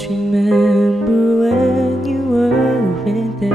can't remember when you weren't there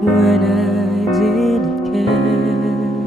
When I didn't care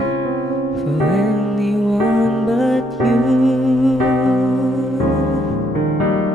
for anyone but you.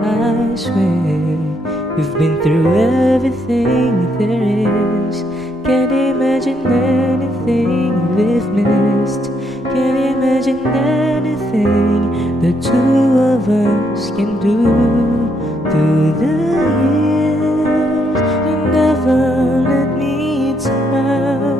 I swear you've been through everything there is. Can't imagine anything we've missed. Can't imagine anything the two of us can do through the years. You never let me down.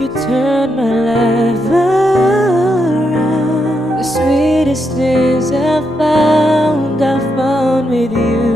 You turned my life around. The sweetest things I found, I found with you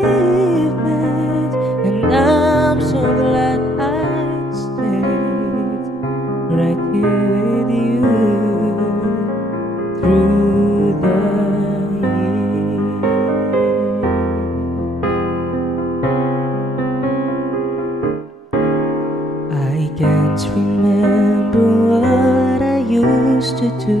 can't remember what I used to do,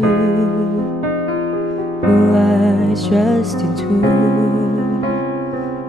who I trusted to,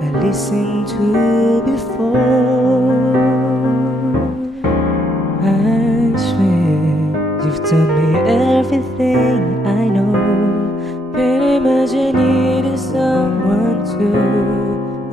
I listened to before. I swear you've told me everything I know. Can't imagine needing someone to.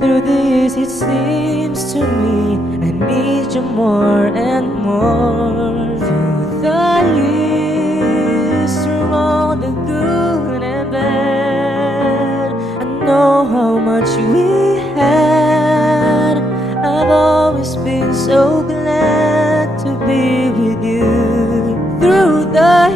Through the years, it seems to me I need you more and more. Through the years, through all the good and bad, I know how much we had. I've always been so glad to be with you. Through the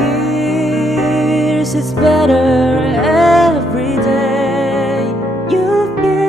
years, it's better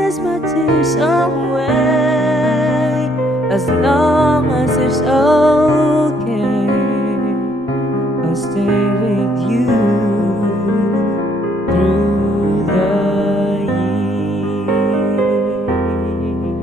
You've my tears are away. As long as it's okay, I'll stay with you through the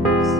years.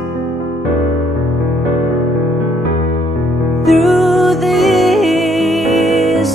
Through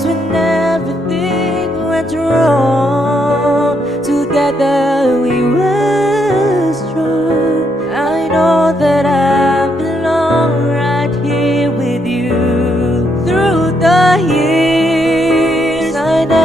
when everything went wrong, together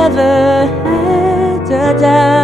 Never had a doubt.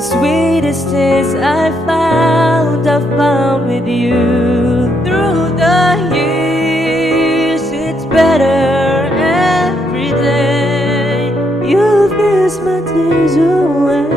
The sweetest days I found, I found with you. Through the years, it's better every day. You fuse my tears away.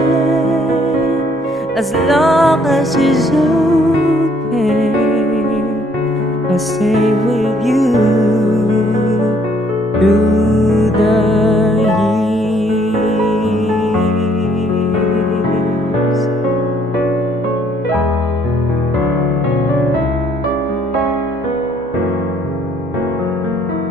As long as it's okay, I'll stay with you.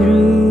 through.